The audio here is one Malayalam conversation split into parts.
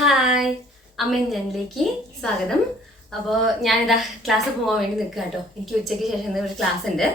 ഹായ് അമ്മയും ഞാനിലേക്ക് സ്വാഗതം. അപ്പോൾ ഞാനിതാ ക്ലാസ് പോകാൻ വേണ്ടി നിൽക്കുക കേട്ടോ എനിക്ക് ഉച്ചയ്ക്ക് ശേഷം ഒരു ക്ലാസ് ഉണ്ട്.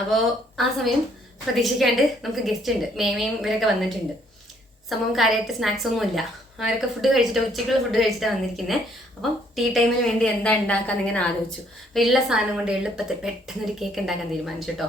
അപ്പോൾ ആ സമയം പ്രതീക്ഷിക്കാണ്ട് നമുക്ക് ഗസ്റ്റ് ഉണ്ട്. മേമയും ഇവരൊക്കെ വന്നിട്ടുണ്ട്. സംഭവം കാര്യമായിട്ട് സ്നാക്സ് ഒന്നും ഇല്ല. അവരൊക്കെ ഫുഡ് കഴിച്ചിട്ട് ഉച്ചയ്ക്കുള്ള ഫുഡ് കഴിച്ചിട്ടാണ് വന്നിരിക്കുന്നത് അപ്പം ടീ ടൈമിന് വേണ്ടി എന്താ ഉണ്ടാക്കാന്ന് ഇങ്ങനെ ആലോചിച്ചു. അപ്പോൾ ഉള്ള സാധനം കൊണ്ട് എളുപ്പത്തിൽ പെട്ടെന്നൊരു കേക്ക് ഉണ്ടാക്കാൻ തീരുമാനിച്ചു കേട്ടോ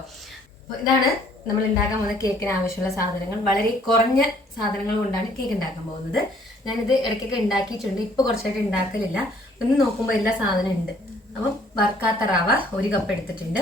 അപ്പോൾ ഇതാണ് നമ്മൾ ഉണ്ടാക്കാൻ പോകുന്ന കേക്കിന് ആവശ്യമുള്ള സാധനങ്ങൾ. വളരെ കുറഞ്ഞ സാധനങ്ങൾ കൊണ്ടാണ് കേക്ക് ഉണ്ടാക്കാൻ പോകുന്നത്. ഞാനിത് ഇടയ്ക്കൊക്കെ ഉണ്ടാക്കിയിട്ടുണ്ട് ഇപ്പോൾ കുറച്ചായിട്ട് ഉണ്ടാക്കലില്ല ഒന്ന് നോക്കുമ്പോൾ എല്ലാ സാധനം ഉണ്ട് അപ്പം വറുക്കാത്ത റവ ഒരു കപ്പ് എടുത്തിട്ടുണ്ട്.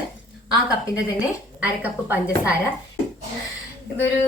ആ കപ്പിന്റെ തന്നെ അര കപ്പ് പഞ്ചസാര. ഇതൊരു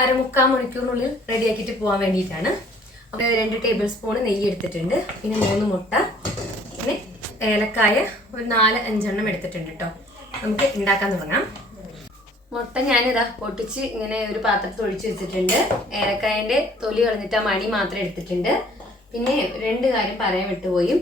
അരമുക്കാൽ മണിക്കൂറിനുള്ളിൽ റെഡിയാക്കിയിട്ട് പോകാൻ വേണ്ടിയിട്ടാണ്. അപ്പോൾ രണ്ട് ടേബിൾ സ്പൂൺ നെയ്യ് എടുത്തിട്ടുണ്ട്. പിന്നെ മൂന്ന് മുട്ട. പിന്നെ ഏലക്കായ ഒരു നാല് അഞ്ചെണ്ണം എടുത്തിട്ടുണ്ട് കേട്ടോ നമുക്ക് ഉണ്ടാക്കാൻ തുടങ്ങാം. മുട്ട ഞാനിതാ പൊട്ടിച്ച് ഇങ്ങനെ ഒരു പാത്രത്തിൽ ഒഴിച്ചു വെച്ചിട്ടുണ്ട്. ഏലക്കായന്റെ തൊലി കളഞ്ഞിട്ട് ആ മണി മാത്രം എടുത്തിട്ടുണ്ട്. പിന്നെ രണ്ട് കാര്യം പറയാൻ വിട്ടുപോയി.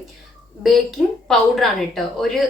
ബേക്കിംഗ് പൗഡർ ആണ് കേട്ടോ. ഒരു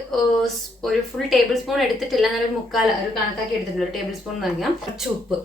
ഒരു ഫുൾ ടേബിൾ സ്പൂൺ എടുത്തിട്ടില്ല. എന്നാലും മുക്കാൽ ഒരു കണക്കാക്കി എടുത്തിട്ടുണ്ട്. ഒരു ടേബിൾ സ്പൂൺ എന്ന് പറഞ്ഞാൽ കുറച്ച് ഉപ്പ്.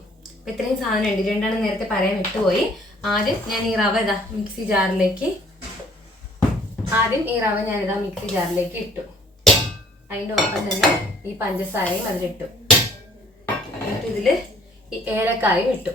ഇത്രയും സാധനം ഉണ്ട് രണ്ടെണ്ണം നേരത്തെ പറയാൻ വിട്ടുപോയി. ആദ്യം ഞാൻ ഈ റവ ഇതാ മിക്സി ജാറിലേക്ക് ആദ്യം ഈ റവ ഞാനിതാ മിക്സി ജാറിലേക്ക് ഇട്ടു. അതിന്റെ ഒപ്പം തന്നെ ഈ പഞ്ചസാരയും അതിലിട്ടു. എന്നിട്ട് ഇതിൽ ഈ ഏലക്കായും ഇട്ടു.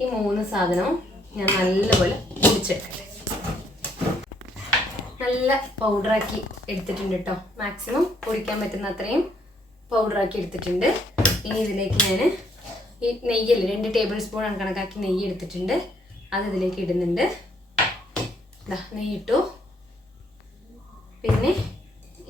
ഈ മൂന്ന് സാധനവും ഞാൻ നല്ലപോലെ പൊടിച്ചെടുക്കട്ടെ നല്ല പൗഡറാക്കി എടുത്തിട്ടുണ്ട് കേട്ടോ മാക്സിമം പൊടിക്കാൻ പറ്റുന്ന അത്രയും പൗഡറാക്കി എടുത്തിട്ടുണ്ട്. ഇനി ഇതിലേക്ക് ഞാൻ ഈ നെയ്യല്ലേ രണ്ട് ടേബിൾ സ്പൂൺ കണക്കാക്കി നെയ്യ് എടുത്തിട്ടുണ്ട്. അത് ഇതിലേക്ക് ഇടുന്നുണ്ട്. നെയ്യ് ഇട്ടു. പിന്നെ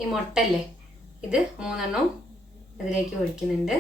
ഈ മുട്ടല്ലേ ഇത് മൂന്നെണ്ണവും അതിലേക്ക് ഒഴിക്കുന്നുണ്ട്.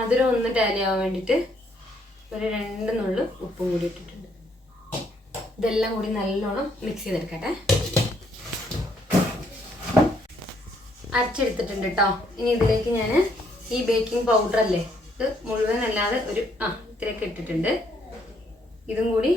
മധുരം ഒന്ന് ടാലി ആവാൻ വേണ്ടിയിട്ട് ഒരു രണ്ട് നുള്ളു ഉപ്പും കൂടി ഇട്ടിട്ടുണ്ട്. ഇതെല്ലാം കൂടി നല്ലോണം മിക്സ് ചെയ്തെടുക്കട്ടെ. അരച്ചെടുത്തിട്ടുണ്ട് കേട്ടോ ഇനി ഇതിലേക്ക് ഞാൻ ഈ ബേക്കിംഗ് പൗഡർ അല്ലേ ഇത് മുഴുവൻ അല്ലാതെ ഒരു ആ ഇത്രയൊക്കെ ഇട്ടിട്ടുണ്ട്. ഇതും കൂടി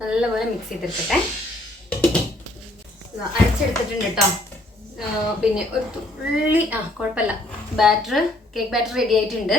നല്ലപോലെ മിക്സ് ചെയ്തെടുക്കട്ടെ. അരച്ചെടുത്തിട്ടുണ്ട് കേട്ടോ പിന്നെ ഒരു തുള്ളി ആ കുഴപ്പമില്ല. ബാറ്റർ കേക്ക് ബാറ്റർ റെഡി ആയിട്ടുണ്ട്.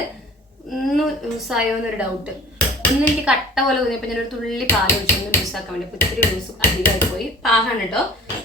ഒന്ന് ലൂസായോ എന്നൊരു ഡൗട്ട് ഒന്ന് എനിക്ക് കട്ട പോലെ തോന്നിയപ്പോൾ ഞാനൊരു തുള്ളി പാൽ ഒഴിച്ചു ഒന്ന് ലൂസാക്കാൻ വേണ്ടി. അപ്പോൾ ഇത്തിരി ലൂസ് അധികമായി പോയി പാകാണ് കേട്ടോ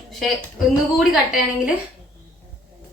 പക്ഷേ ഒന്നുകൂടി കട്ടയാണെങ്കിൽ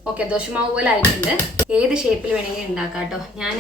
ഓക്കെ ദോശമാവ് പോലെ ആയിട്ടുണ്ട്. ഏത് ഷേപ്പിൽ വേണമെങ്കിലും ഉണ്ടാക്കാം കേട്ടോ ഞാൻ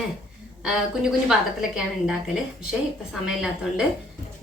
കുഞ്ഞു കുഞ്ഞു പാത്രത്തിലൊക്കെയാണ് ഉണ്ടാക്കൽ പക്ഷേ ഇപ്പം സമയമില്ലാത്തതുകൊണ്ട്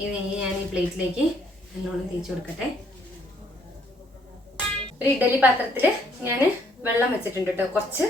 ഈ നെയ്യ് ഞാൻ ഈ പ്ലേറ്റിലേക്ക് നല്ലോണം തേച്ച് കൊടുക്കട്ടെ. ഒരു ഇഡലി പാത്രത്തിൽ ഞാൻ വെള്ളം വെച്ചിട്ടുണ്ട് കേട്ടോ കുറച്ച്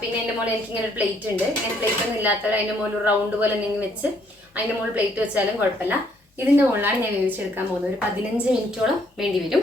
പിന്നെ എന്റെ മോളെ എനിക്ക് ഇങ്ങനെ ഒരു പ്ലേറ്റ് ഉണ്ട്. ഇങ്ങനെ പ്ലേറ്റ് ഒന്നും ഇല്ലാത്തവർ അതിന്റെ മുകളിൽ ഒരു റൗണ്ട് പോലെ എന്തെങ്കിലും വെച്ച് അതിന്റെ മുകളിൽ പ്ലേറ്റ് വെച്ചാലും കുഴപ്പമില്ല. ഇതിന്റെ മുകളിലാണ് ഞാൻ വേവിച്ചെടുക്കാൻ പോകുന്നത്. ഒരു പതിനഞ്ച് മിനിറ്റോളം വേണ്ടി വരും.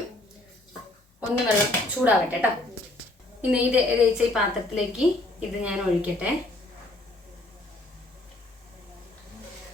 ഒന്ന് വെള്ളം ചൂടാവട്ടെ കേട്ടോ ഇനി ഇത് തേച്ച ഈ പാത്രത്തിലേക്ക് ഇത് ഞാൻ ഒഴിക്കട്ടെ.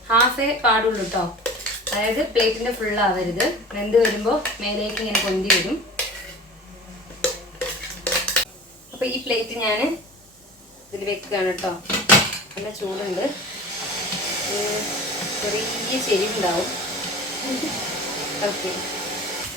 ഹാഫേ പാടുള്ളൂ കേട്ടോ അതായത് പ്ലേറ്റിന്റെ ഫുൾ ആവരുത്. വെന്ത് വരുമ്പോൾ മേലേക്ക് ഇങ്ങനെ പൊന്തി വരും. അപ്പൊ ഈ പ്ലേറ്റ് ഞാൻ ഇതിൽ വെക്കുകയാണ് കേട്ടോ നല്ല ചൂടുണ്ട്. ചെറിയ ചെരിവുണ്ടാവും. ഓക്കെ.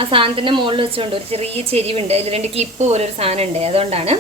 ആ സാധനത്തിന്റെ മുകളിൽ വെച്ചുകൊണ്ട് ഒരു ചെറിയ ചെരിവുണ്ട്. അതിൽ രണ്ട് ക്ലിപ്പ് പോലെ ഒരു സാധനം ഉണ്ട് അതുകൊണ്ടാണ്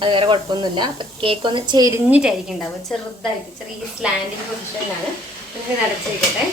അത് വേറെ കുഴപ്പമൊന്നുമില്ല. അപ്പം കേക്ക് ഒന്ന് ചെരിഞ്ഞിട്ടായിരിക്കും ഉണ്ടാവും ചെറുതായിട്ട് ചെറിയ സ്ലാൻഡിങ് പൊസിഷനിലാണ് ഇങ്ങനെ നിറച്ചിരിക്കട്ടെ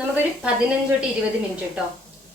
നമുക്കൊരു പതിനഞ്ച് തൊട്ട് ഇരുപത് മിനിറ്റ് കേട്ടോ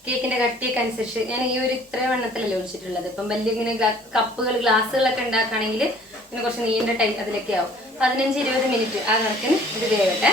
കേക്കിന്റെ കട്ടിയൊക്കെ അനുസരിച്ച് ഞാൻ ഈ ഒരു ഇത്ര വണ്ണത്തിലല്ലേ ഒഴിച്ചിട്ടുള്ളത്. ഇപ്പം വലിയ ഇങ്ങനെ കപ്പുകൾ ഗ്ലാസ്സുകളൊക്കെ ഉണ്ടാക്കുകയാണെങ്കിൽ ഇങ്ങനെ കുറച്ച് നീണ്ട ടൈം അതിലൊക്കെ ആവും. പതിനഞ്ച് ഇരുപത് മിനിറ്റ് ആ കണക്കിന് ഇത് വേവട്ടെ.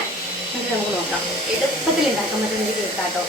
എന്നിട്ട് നമുക്ക് നോക്കാം. എളുപ്പത്തിൽ ഉണ്ടാക്കാൻ പറ്റുന്ന ഒരു കേക്കാട്ടോ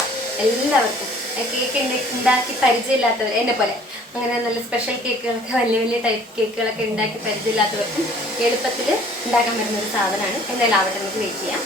എല്ലാവർക്കും. കേക്ക് ഉണ്ടാക്കി പരിചയമില്ലാത്തവർ എന്നെ പോലെ. അങ്ങനെ നല്ല സ്പെഷ്യൽ കേക്കുകളൊക്കെ വലിയ വലിയ ടൈപ്പ് കേക്കുകളൊക്കെ ഉണ്ടാക്കി പരിചയമില്ലാത്തവർക്കും എളുപ്പത്തിൽ ഉണ്ടാക്കാൻ പറ്റുന്ന ഒരു സാധനമാണ്. എന്തായാലും ആവട്ടെ നമുക്ക് വെയിറ്റ് ചെയ്യാം.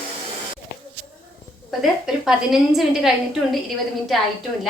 അപ്പൊ ഇത് ഒരു പതിനഞ്ച് മിനിറ്റ് കഴിഞ്ഞിട്ടുണ്ട്. ഇരുപത് മിനിറ്റ് ആയിട്ടുമില്ല.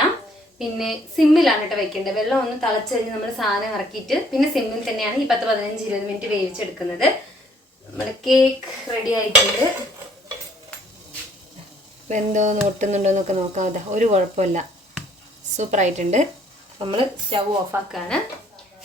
പിന്നെ സിമ്മിലാണ് കേട്ടോ വെക്കേണ്ടത്. വെള്ളം ഒന്ന് തിളച്ച് കഴിഞ്ഞ് നമ്മൾ സാധനം ഇറക്കിയിട്ട് പിന്നെ സിമ്മിൽ തന്നെയാണ് ഈ പത്ത് പതിനഞ്ച് ഇരുപത് മിനിറ്റ് വേവിച്ചെടുക്കുന്നത് നമ്മുടെ കേക്ക് റെഡി ആയിട്ടുണ്ട്. വെന്തോ നോട്ടുന്നുണ്ടോ എന്നൊക്കെ നോക്കാം. ഒരു കുഴപ്പമില്ല. സൂപ്പർ ആയിട്ടുണ്ട്. നമ്മൾ സ്റ്റവ് ഓഫാക്കാണ്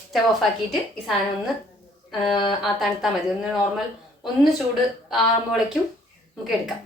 സ്റ്റവ് ഓഫാക്കിയിട്ട് ഈ സാധനം ഒന്ന് ആ തണുത്താൽ മതി. ഒന്ന് നോർമൽ ഒന്ന് ചൂട് ആകുമ്പോഴേക്കും നമുക്ക് എടുക്കാം.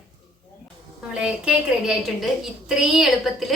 നമ്മളെ കേക്ക് റെഡി ആയിട്ടുണ്ട്. ഇത്രയും എളുപ്പത്തിൽ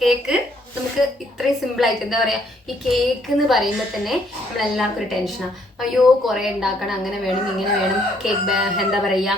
കേക്ക് നമുക്ക് ഇത്രയും സിമ്പിൾ ആയിട്ട് എന്താ പറയാ ഈ കേക്ക് എന്ന് പറയുമ്പോൾ തന്നെ നമ്മളെല്ലാവർക്കും ഒരു ടെൻഷനാണ് അയ്യോ കുറേ ഉണ്ടാക്കണം അങ്ങനെ വേണം ഇങ്ങനെ വേണം കേക്ക് എന്താ പറയുക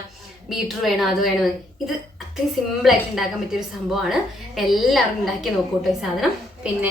ബീറ്റർ വേണം അത് വേണം. ഇത് അത്രയും സിമ്പിളായിട്ട് ഉണ്ടാക്കാൻ പറ്റിയൊരു സംഭവമാണ്. എല്ലാവരും ഉണ്ടാക്കി നോക്കൂട്ടോ ഈ സാധനം. പിന്നെ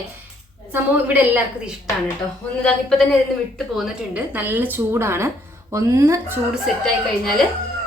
സംഭവം ഇവിടെ എല്ലാവർക്കും ഇത് ഇഷ്ടമാണ് കേട്ടോ ഒന്ന് ഇതാ ഇപ്പൊ തന്നെ ഇതിന് വിട്ടു പോന്നിട്ടുണ്ട്. നല്ല ചൂടാണ്. ഒന്ന് ചൂട് സെറ്റായി കഴിഞ്ഞാൽ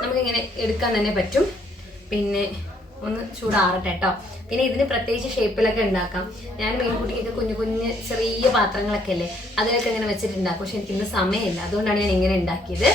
നമുക്കിങ്ങനെ എടുക്കാൻ തന്നെ പറ്റും. പിന്നെ ഒന്ന് ചൂടാറട്ടെ കേട്ടോ പിന്നെ ഇതിന് പ്രത്യേകിച്ച് ഷേപ്പിലൊക്കെ ഉണ്ടാക്കാം. ഞാൻ മീൻകുട്ടിക്കൊക്കെ കുഞ്ഞു കുഞ്ഞ് ചെറിയ പാത്രങ്ങളൊക്കെ അല്ലേ അതിലൊക്കെ ഇങ്ങനെ വെച്ചിട്ടുണ്ടാക്കും. പക്ഷെ എനിക്ക് ഇന്ന് സമയമില്ല. അതുകൊണ്ടാണ് ഞാൻ ഇങ്ങനെ ഉണ്ടാക്കിയത്.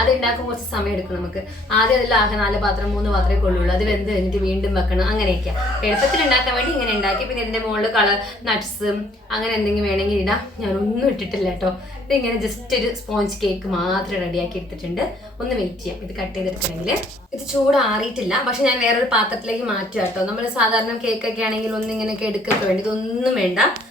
അത് ഉണ്ടാക്കുമ്പോൾ കുറച്ച് സമയം എടുക്കും നമുക്ക്. ആദ്യം അതിൽ ആകെ നാല് പാത്രം മൂന്ന് പാത്രമേ കൊള്ളുള്ളൂ അത് വെന്ത് കഴിഞ്ഞിട്ട് വീണ്ടും വെക്കണം. അങ്ങനെയൊക്കെയാണ് എളുപ്പത്തിൽ ഉണ്ടാക്കാൻ വേണ്ടി ഇങ്ങനെ ഉണ്ടാക്കി. പിന്നെ ഇതിന്റെ മുകളിൽ കളർ നട്ട്സ് അങ്ങനെ എന്തെങ്കിലും വേണമെങ്കിൽ ഇടാം. ഞാനൊന്നും ഇട്ടിട്ടില്ല കേട്ടോ. ഇതിങ്ങനെ ജസ്റ്റ് ഒരു സ്പോഞ്ച് കേക്ക് മാത്രം റെഡിയാക്കി എടുത്തിട്ടുണ്ട്. ഒന്ന് വെയിറ്റ് ചെയ്യാം. ഇത് കട്ട് ചെയ്തെടുക്കണമെങ്കിൽ. ഇത് ചൂടാറിയിട്ടില്ല. പക്ഷെ ഞാൻ വേറൊരു പാത്രത്തിലേക്ക് മാറ്റുക കേട്ടോ. നമ്മൾ സാധാരണ കേക്കൊക്കെ ആണെങ്കിൽ ഒന്ന് ഇങ്ങനെയൊക്കെ എടുക്കൊക്കെ വേണ്ടി. ഇതൊന്നും വേണ്ട.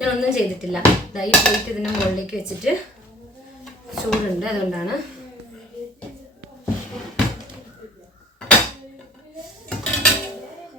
ഞാൻ ഒന്നും ചെയ്തിട്ടില്ല ഈ പ്ലേറ്റ് ഇതിന്റെ മുകളിലേക്ക് വെച്ചിട്ട് ചൂടുണ്ട് അതുകൊണ്ടാണ്.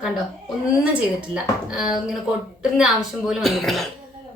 കണ്ടോ? ഒന്നും ചെയ്തിട്ടില്ല. ഇങ്ങനെ കൊട്ടുന്ന ആവശ്യം പോലും വന്നിട്ടില്ല.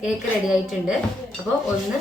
കേക്ക് റെഡി ആയിട്ടുണ്ട്. അപ്പോൾ ഒന്ന്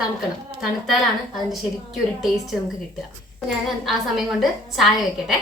തണുക്കണം. തണുത്താലാണ് അതിന്റെ ശരിക്കും ഒരു ടേസ്റ്റ് നമുക്ക് കിട്ടുക. ഞാൻ ആ സമയം കൊണ്ട് ചായ വെക്കട്ടെ.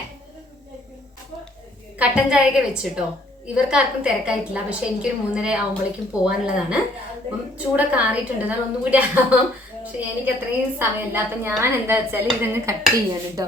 കട്ടൻ ചായയൊക്കെ വെച്ചിട്ടോ ഇവർക്ക് ആർക്കും തിരക്കായിട്ടില്ല. പക്ഷെ എനിക്കൊരു മൂന്നര ആവുമ്പോഴേക്കും പോകാനുള്ളതാണ് അപ്പം ചൂടൊക്കെ ആറിയിട്ടുണ്ട്. എന്നാൽ ഒന്നും കൂടി ആവാം. പക്ഷെ എനിക്ക് അത്രയും സമയമില്ല. അപ്പം ഞാൻ എന്താ വെച്ചാൽ ഇതങ്ങ് കട്ട് ചെയ്യാൻ കേട്ടോ.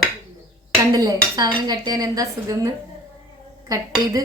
കണ്ടില്ലേ? സാധനം കട്ട് ചെയ്യാൻ എന്താ സുഖം കട്ട് ചെയ്ത്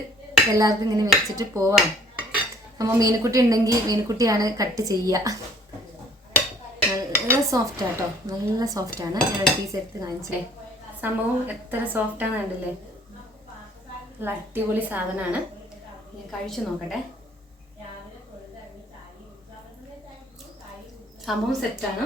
എല്ലാവർക്കും ഇങ്ങനെ വെച്ചിട്ട് പോവാം. നമ്മൾ മീനുക്കുട്ടി ഉണ്ടെങ്കിൽ മീനുക്കുട്ടിയാണ് കട്ട് ചെയ്യുക. നല്ല സോഫ്റ്റ് ആട്ടോ. നല്ല സോഫ്റ്റ് ആണ്. ഞാൻ പീസ് എടുത്ത് കാണിച്ചേ. സംഭവം എത്ര സോഫ്റ്റ് ആണ് കണ്ടില്ലേ? നല്ല അടിപൊളി സാധനമാണ്. ഞാൻ കഴിച്ചു നോക്കട്ടെ. സംഭവം സെറ്റാണ്.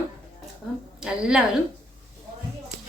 അപ്പം എല്ലാവരും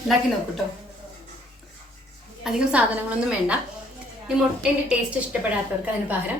ഉണ്ടാക്കി നോക്കൂട്ടോ. അധികം സാധനങ്ങളൊന്നും വേണ്ട. ഈ മുട്ടേന്റെ ടേസ്റ്റ് ഇഷ്ടപ്പെടാത്തവർക്ക് അതിന് പകരം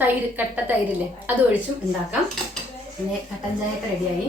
തൈര് കട്ട തൈരില്ലേ അത് ഒഴിച്ചും ഉണ്ടാക്കാം. പിന്നെ കട്ടൻ ചായ റെഡിയായി.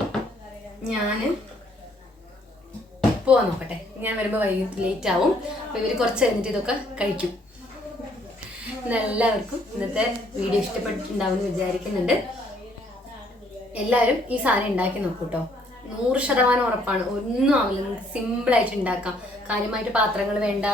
ഞാൻ പോവാൻ നോക്കട്ടെ. ഞാൻ വരുമ്പോൾ വൈകിട്ട് ലേറ്റ് ആവും. അപ്പോൾ ഇവർ കുറച്ച് കഴിഞ്ഞിട്ട് ഇതൊക്കെ കഴിക്കും. എല്ലാവർക്കും ഇന്നത്തെ വീഡിയോ ഇഷ്ടപ്പെട്ടിട്ടുണ്ടാവും വിചാരിക്കുന്നുണ്ട്. എല്ലാവരും ഈ സാധനം ഉണ്ടാക്കി നോക്കൂട്ടോ നൂറ് ശതമാനം ഉറപ്പാണ്. ഒന്നും ആവില്ല. നിങ്ങൾക്ക് സിമ്പിളായിട്ട് ഉണ്ടാക്കാം. കാര്യമായിട്ട് പാത്രങ്ങൾ വേണ്ട.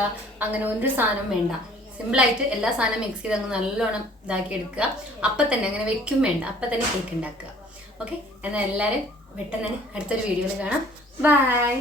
അങ്ങനെ ഒരു സാധനം വേണ്ട. സിമ്പിളായിട്ട് എല്ലാ സാധനവും മിക്സ് ചെയ്ത് അങ്ങ് നല്ലോണം ഇതാക്കി എടുക്കുക. അപ്പം തന്നെ അങ്ങനെ വെക്കും വേണ്ട. അപ്പം തന്നെ കേക്ക് ഉണ്ടാക്കുക. ഓക്കെ എന്നാൽ എല്ലാവരും പെട്ടെന്ന് തന്നെ അടുത്തൊരു വീഡിയോയിൽ കാണാം. ബൈ